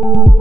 Kantor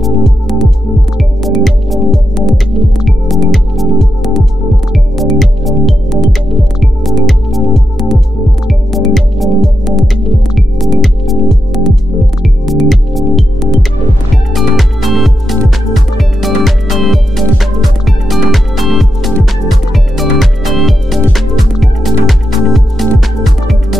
di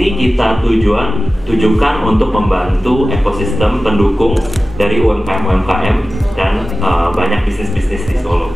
sini kita tujuan tujukan untuk membantu ekosistem pendukung dari UMKM-UMKM dan uh, banyak bisnis-bisnis di Solo.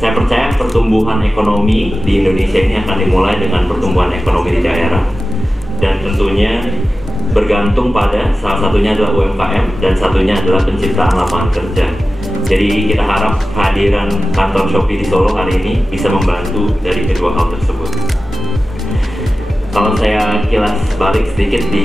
Saya percaya pertumbuhan ekonomi di Indonesia ini akan dimulai dengan pertumbuhan ekonomi di daerah dan tentunya bergantung pada salah satunya adalah UMKM dan satunya adalah penciptaan lapangan kerja. Jadi kita harap kehadiran kantor Shopee di Solo hari ini bisa membantu dari kedua hal tersebut kalau saya kilas balik sedikit di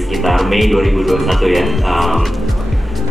sekitar Mei 2021 ya um,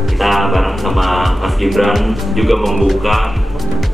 kita bareng sama Mas Gibran juga membuka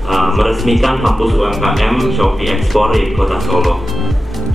uh, meresmikan kampus UMKM Shopee Ekspor di kota Solo.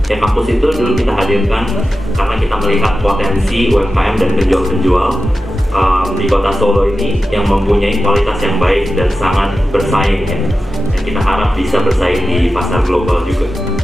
Ya kampus itu dulu kita hadirkan karena kita melihat potensi UMKM dan penjual-penjual um, di kota Solo ini yang mempunyai kualitas yang baik dan sangat bersaing ya. Dan kita harap bisa bersaing di pasar global juga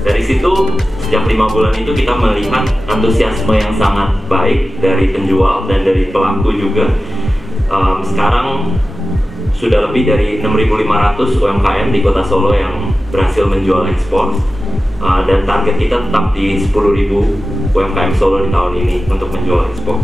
dari situ sejak lima bulan itu kita melihat antusiasme yang sangat baik dari penjual dan dari pelaku juga. Um, sekarang sudah lebih dari 6.500 UMKM di kota Solo yang berhasil menjual ekspor. Uh, dan target kita tetap di 10.000 UMKM Solo di tahun ini untuk menjual ekspor.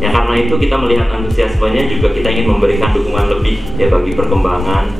Ya karena itu kita melihat antusiasmenya juga kita ingin memberikan dukungan lebih ya bagi perkembangan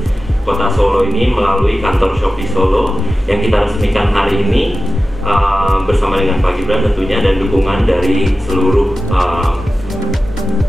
Kota Solo ini melalui kantor Shopee Solo yang kita resmikan hari ini uh, bersama dengan Pak Gibran tentunya dan dukungan dari seluruh uh,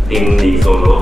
tim di Solo.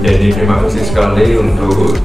Jadi terima kasih sekali untuk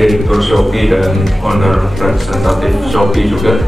Direktur Shopee dan owner representatif Shopee juga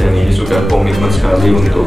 yang ini sudah komitmen sekali untuk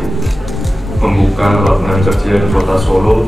membuka lapangan kerja di kota Solo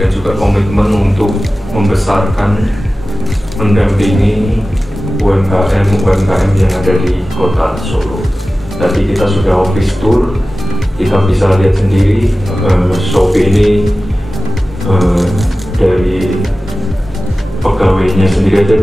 dan juga komitmen untuk membesarkan mendampingi UMKM UMKM yang ada di kota Solo. Tadi kita sudah office tour, kita bisa lihat sendiri uh, Shopee ini uh, dari pegawainya sendiri aja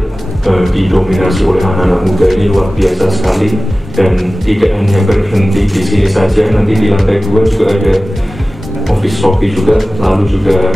uh, didominasi oleh anak-anak muda ini luar biasa sekali. Dan tidak hanya berhenti di sini saja nanti di lantai dua juga ada office Shopee juga lalu juga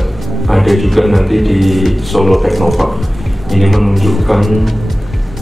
ada juga nanti di Solo Technopark ini menunjukkan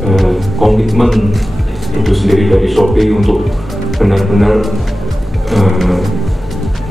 uh, komitmen itu sendiri dari Shopee untuk benar-benar uh,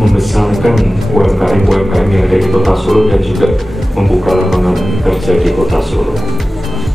membesarkan UMKM-UMKM yang ada di kota Solo dan juga membuka lapangan kerja di kota Solo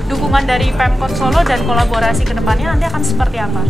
dukungan dari Pemkot Solo dan kolaborasi ke depannya nanti akan seperti apa?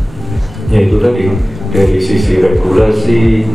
Ya itu tadi dari sisi regulasi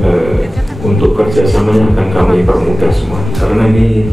eh, untuk kerjasamanya akan kami permudah semua karena ini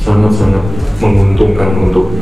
sangat-sangat menguntungkan untuk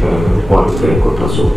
eh, warga kota Solo.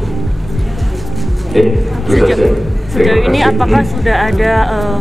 Eh, itu saja. Sejauh ini apakah sudah ada uh,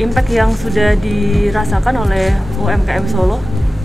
impact yang sudah dirasakan oleh UMKM Solo?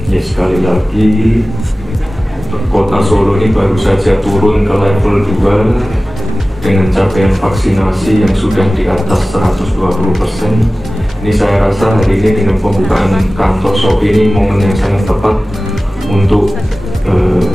Ya sekali lagi kota Solo ini baru saja turun ke level 2 dengan capaian vaksinasi yang sudah di atas 120 persen. Ini saya rasa hari ini dengan pembukaan kantor Shopee ini momen yang sangat tepat untuk eh,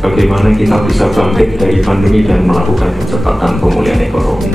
bagaimana kita bisa bangkit dari pandemi dan melakukan percepatan pemulihan ekonomi.